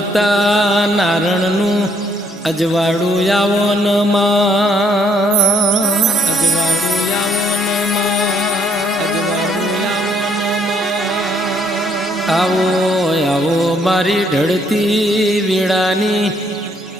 ઉગતા નારણનું અજવાળું યાવનમાં આવો આવો મારી ઢળતી વીડાની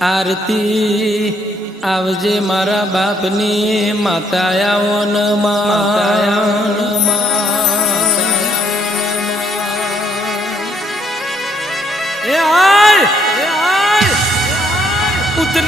આરતી. આવજે મારા બાપની માતા આવો ન એ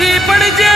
ઉતરી પડજે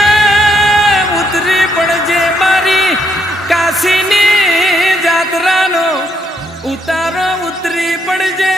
ઉતરી પડજે મારી કાશીની જાત્રાનો ઉતારો, ઉતરી પડજે,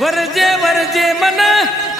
વરજે વરજે મન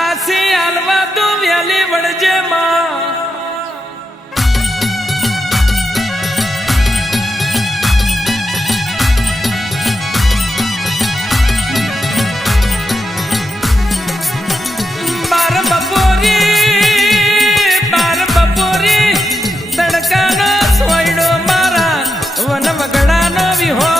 આસી આલવા તું વ્યાલી વળજે માં.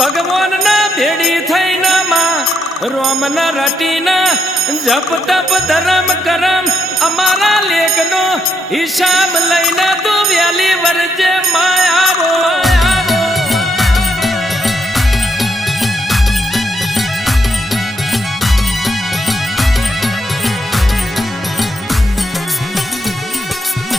ભગવાનના ભેડી થઈને માં રોમના રટીના જપ તપ ધરમ કરમ અમારા લેખનો હિસાબ લઈને તું વ્યાલી વરજે માં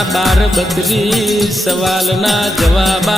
મારા બાર બત્રીસ સવાલના જવાબ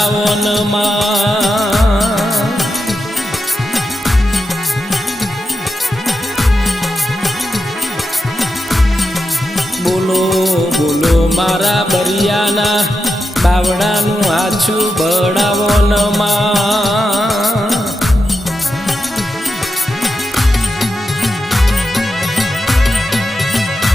બોલો બોલો મારા બરિયાના બાવડાનું આછું બળાવનમાં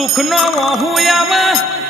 દુઃખનો વહું આવે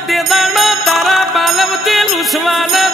તે દાણો તારા બાલવ તે વેલી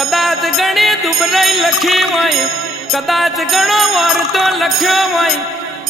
કદાચ ઘણી દુબરાઈ લખી હોય, કદાચ ઘણો વાર્તો લખ્યો હોય,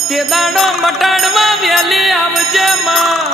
તે દાડો મટાડવા વેલી આવજે માં.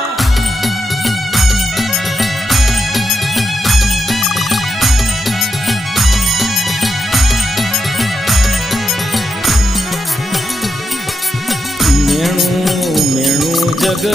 મેણું મેણું જગત,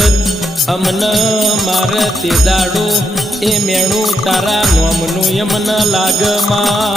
અમન મારે તે દાડો એ મેણું તારા નોમનું યમન લાગમાં.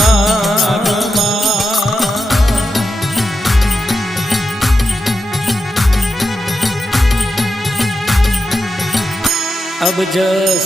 અબજસ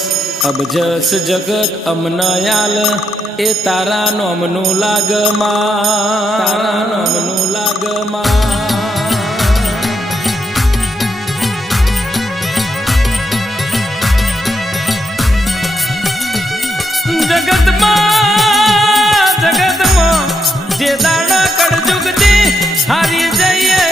અબજસ જગત અમનાયાલ, એ તારા નોમનું લાગમાં. તારા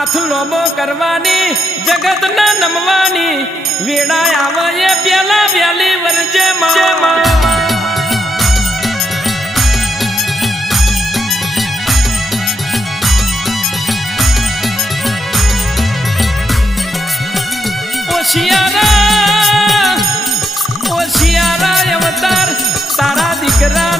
હાથ લોબો કરવાની જગત ના નમવાની. વેડા આવે એ પેલા વેલી વરજે માં Chiara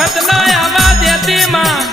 વખત ના આવા દેતી માં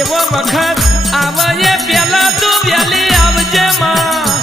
એવો વખત આવે પેલા તું વેલી આવજે માં.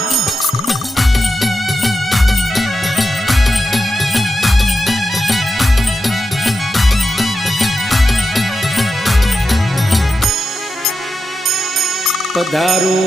પધારો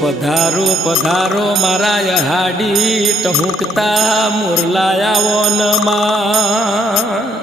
પધારો પધારો મારા હાડી ટહુકતા મુરલાયા વનમાં.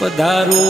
પધારો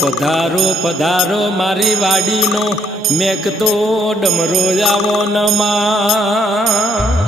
પધારો પધારો મારી વાડીનો મેઘતો ડમરો આવો નમાં.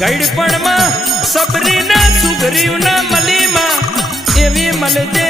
ગઈડપણ સબરીના સુગરીવના મલીમાં. એવી મલજે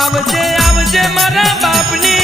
આવજે આવજે મારા બાપની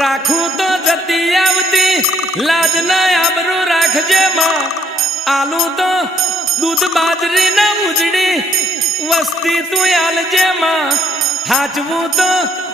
રાખું તો જતી આવતી લાજ ના આબરું રાખજે માં. આલુ તો દૂધ બાજરી ના ઉજડી વસ્તી તું આલજે માં. હાચવું તો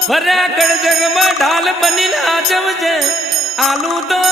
ભર્યા કડ જગમાં ઢાલ બનીને હાચવજે. આલુ તો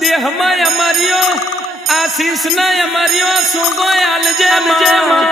દેહમાં અમારીઓ આશીષ ના અમારીઓ સુગો આલજે માં.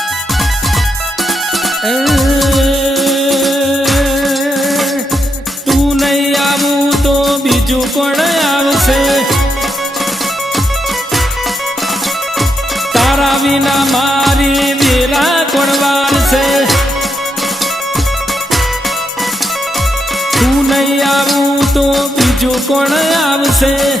કોણ આવશે?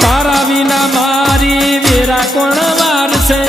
તારા વિના મારી વેરા કોણ વારશે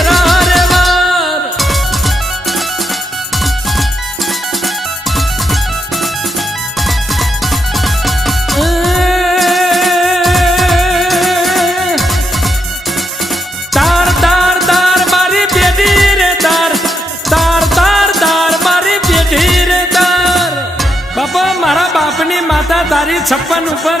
માં તારી છપ્પન ઉપર.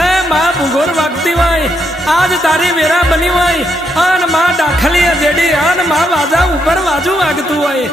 એ મા ભૂગોર વાગતી હોય. આજ તારી વેરા બની હોય. અન મા દાખલી જેડી, અન મા વાજા ઉપર વાજુ વાગતું હોય.